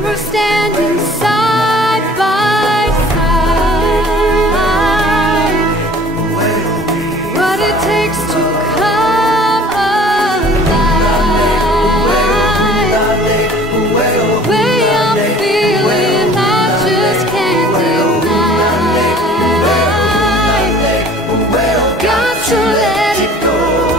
summer standing